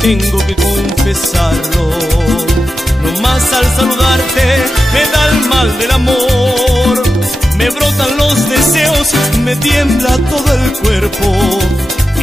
tengo que confesarlo. No más al saludarte me da el mal del amor. Me brotan los deseos, me tiembla todo el cuerpo.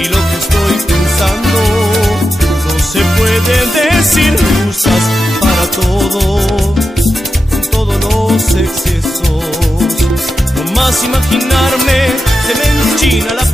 Y lo que estoy pensando no se puede decir. Usas para todo, todos los excesos. No más imaginarme se me enchina la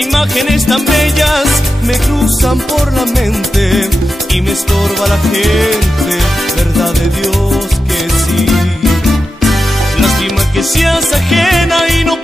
imágenes tan bellas me cruzan por la mente y me estorba la gente, verdad de Dios que sí. Lástima que seas ajena y no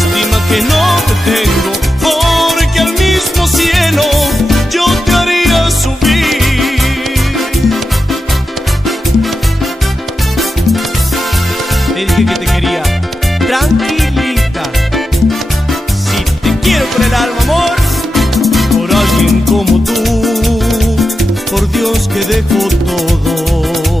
que dejo todo.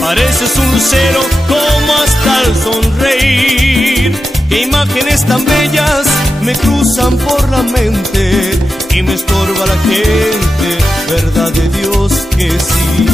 Pareces un lucero como hasta el sonreír. Qué imágenes tan bellas me cruzan por la mente y me estorba la gente, verdad de Dios que sí.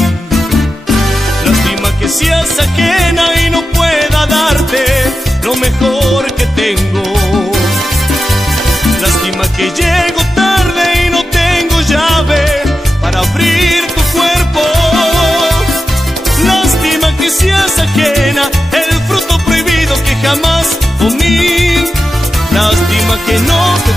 Lástima que seas ajena y no pueda darte lo mejor que tengo. Lástima que llego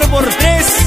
por 3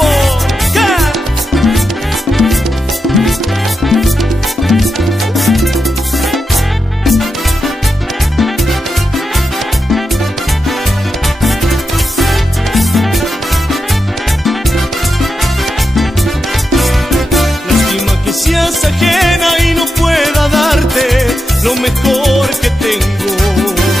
que ajena y no pueda darte lo mejor que tengo.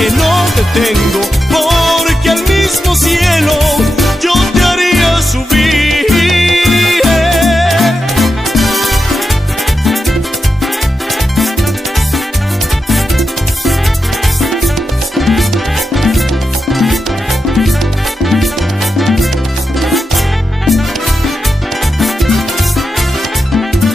Que no te tengo,